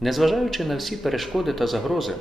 Незважаючи на всі перешкоди та загрози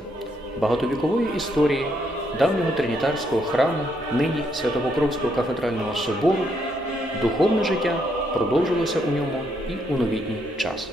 багатовікової історії давнього тринітарського храму, нині Святопокровського кафедрального собору, духовне життя продовжилося у ньому і у новітній час.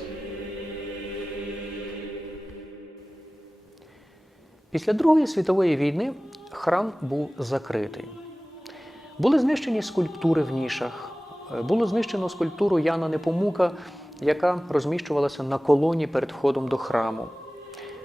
Після Другої світової війни храм був закритий. Були знищені скульптури в нішах, е, було знищено скульптуру Яна Непомука, яка розміщувалася на колоні перед входом до храму.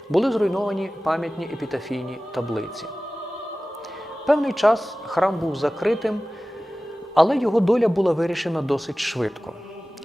Були зруйновані пам'ятні епітафійні таблиці. Певний час храм був закритим, але його доля була вирішена досить швидко.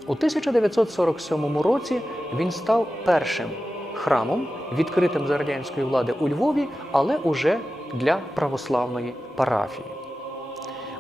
У 1947 році він став першим храмом, відкритим за радянської влади у Львові, але уже для православної парафії.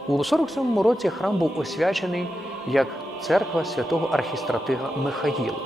У 47 році храм був освячений як церква святого архістратига Михаїла.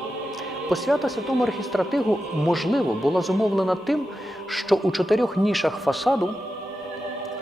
Посвята святому архістратигу, можливо, була зумовлена тим, що у чотирьох нішах фасаду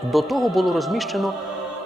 до того було розміщено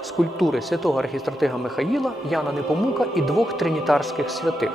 скульптури святого архістратига Михаїла, Яна Непомука і двох тринітарських святих.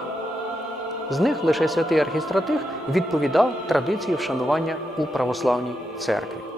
З них лише святий архістратиг відповідав традиції вшанування у православній церкві.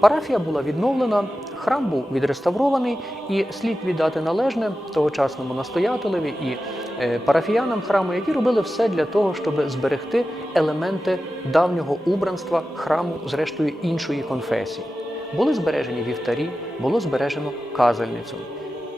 Парафія була відновлена, храм був відреставрований, і слід віддати належне тогочасному настоятелеві і е, парафіянам храму, які робили все для того, щоб зберегти елементи давнього убранства храму, зрештою іншої конфесії. Були збережені вівтарі, було збережено казальницю.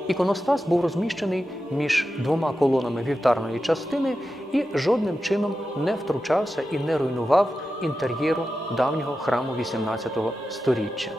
Іконостас був розміщений між двома колонами вівтарної частини і жодним чином не втручався і не руйнував інтер'єру давнього храму XVIII століття.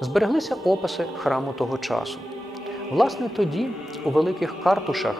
Збереглися описи храму того часу. Власне, тоді у великих картушах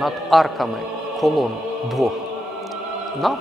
над арками колон двох нав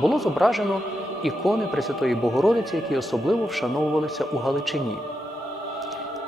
було зображено ікони Пресвятої Богородиці, які особливо вшановувалися у Галичині.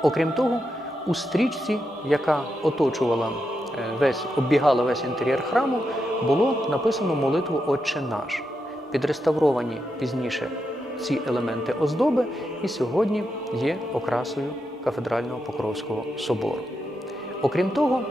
Окрім того, у стрічці, яка оточувала е, весь, оббігала весь інтер'єр храму, було написано молитву Отче наш. Підреставровані пізніше ці елементи оздоби і сьогодні є окрасою кафедрального Покровського собору. Окрім того,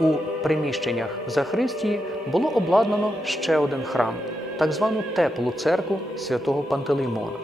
у приміщеннях Захристії було обладнано ще один храм, так звану теплу церкву святого Пантелеймона,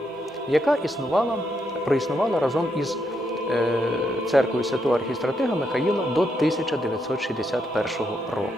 яка існувала, проіснувала разом із е, церквою святого архістратига Михаїла до 1961 року.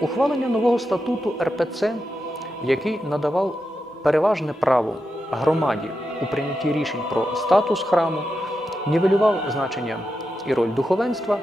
Ухвалення нового статуту РПЦ, який надавав переважне право громаді у прийнятті рішень про статус храму, нівелював значення і роль духовенства,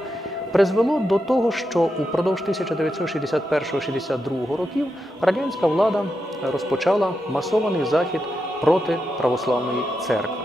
призвело до того, що упродовж 1961-62 років радянська влада розпочала масований захід проти православної церкви.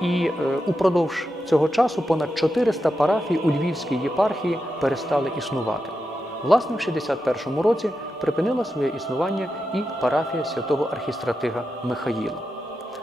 І е, упродовж цього часу понад 400 парафій у Львівській єпархії перестали існувати. Власне, в 61-му році припинила своє існування і парафія святого архістратига Михаїла.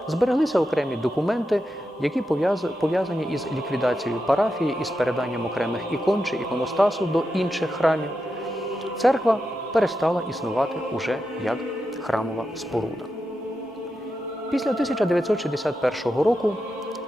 Збереглися окремі документи, які пов'язані із ліквідацією парафії і з переданням окремих ікон чи іконостасу до інших храмів. Церква перестала існувати уже як храмова споруда. Після 1961 року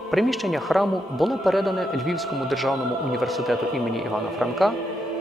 приміщення храму було передане Львівському державному університету імені Івана Франка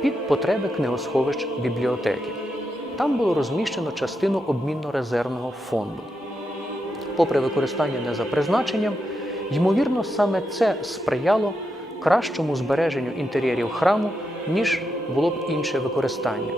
під потреби книгосховищ бібліотеки. Там було розміщено частину обмінно-резервного фонду. Попри використання не за призначенням, ймовірно, саме це сприяло кращому збереженню інтер'єрів храму, ніж було б інше використання.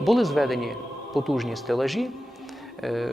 Були зведені потужні стелажі, е,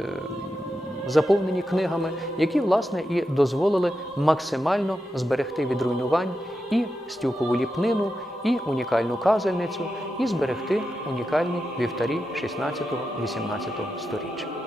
заповнені книгами, які власне і дозволили максимально зберегти від руйнувань і стюкову ліпнину, і унікальну казальницю, і зберегти унікальні вівтарі 16-18 століття.